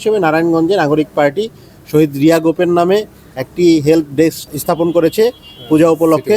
হিসেবে নারায়ণগঞ্জে নাগরিক পার্টি শহীদ রিয়া গোপের নামে একটি হেল্প ডেস্ক স্থাপন করেছে পূজা উপলক্ষে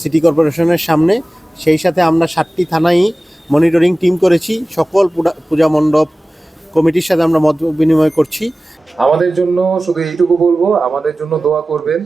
সিটি কর্পোরেশনের সামনে। সেই সাথে আমরা সাতটি থানায় মনিটরিং টিম করেছি। সকল পূজা মণ্ডপ কমিটির সাথে আমরা মত বিনিময় করছি। আমাদের জন্য শুধু এইটুকু বলব আমাদের জন্য দোয়া করবেন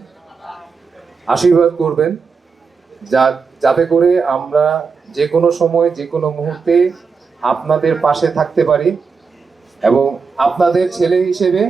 আশীর্বাদ করবেন যা যাতে করে আমরা যে কোনো সময় যে কোনো মুহূর্তে আপনাদের পাশে থাকতে পারি এবং আপনাদের ছেলে হিসেবে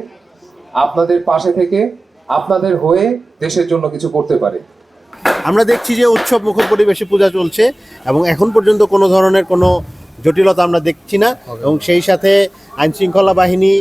আপনাদের পাশে থেকে আপনাদের হয়ে দেশের জন্য কিছু করতে পারে। আমরা দেখছি যে উৎসব মুখর পরিবেশে পূজা চলছে এবং এখন পর্যন্ত কোনো ধরনের কোনো জটিলতা আমরা দেখছি না। এবং সেই সাথে আইন শৃঙ্খলা বাহিনী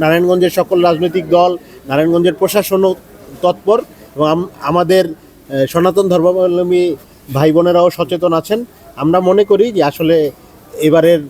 নারায়ণগঞ্জের সকল রাজনৈতিক দল নারায়ণগঞ্জের প্রশাসনও তৎপর এবং আমাদের সনাতন ধর্মাবলম্বী ভাই বোনেরাও সচেতন আছেন। আমরা মনে করি যে আসলে এবারের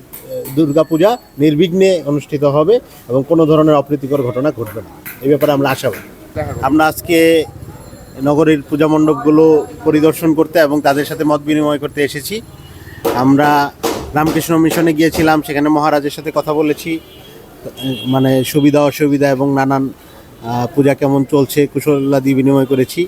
দুর্গাপূজা নির্বিঘ্নে অনুষ্ঠিত হবে এবং কোনো ধরনের অপ্রীতিকর ঘটনা ঘটবে না। এই ব্যাপারে আমরা আশাবাদী। আমরা আজকে নগরীর পূজা মণ্ডপগুলো পরিদর্শন করতে এবং তাদের সাথে মত বিনিময় করতে এসেছি। আমরা রামকৃষ্ণ মিশনে গিয়েছিলাম, সেখানে মহারাজের সাথে কথা বলেছি। মানে সুবিধা, অসুবিধা এবং নানান পূজা কেমন চলছে, কুশলাদি বিনিময় করেছি।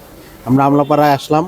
আমরা আমলাপাড়ায় আসলাম,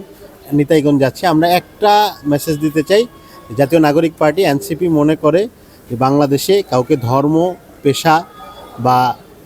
নিতাইগঞ্জ যাচ্ছি। আমরা একটা মেসেজ দিতে চাই, জাতীয় নাগরিক পার্টি এনসিপি মনে করে বাংলাদেশে কাউকে ধর্ম, পেশা বা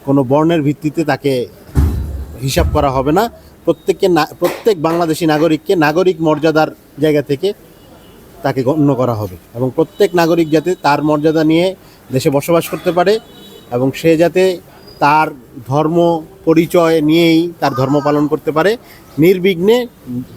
কোনো বর্ণের ভিত্তিতে তাকে হিসাব করা হবে না। প্রত্যেককে না, প্রত্যেক বাংলাদেশি নাগরিককে নাগরিক মর্যাদার জায়গা থেকে তাকে গণ্য করা হবে এবং প্রত্যেক নাগরিক যাতে তার মর্যাদা নিয়ে দেশে বসবাস করতে পারে এবং সে যাতে তার ধর্ম পরিচয় নিয়েই তার ধর্ম পালন করতে পারে। নির্বিঘ্নে,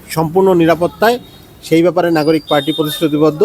সম্পূর্ণ নিরাপত্তায় সেই ব্যাপারে নাগরিক পার্টি প্রতিশ্রুতিবদ্ধ।